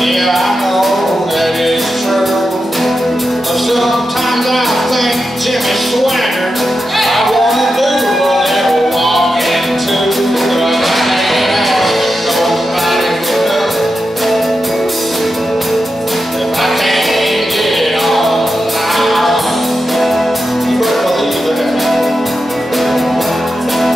meu.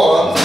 あん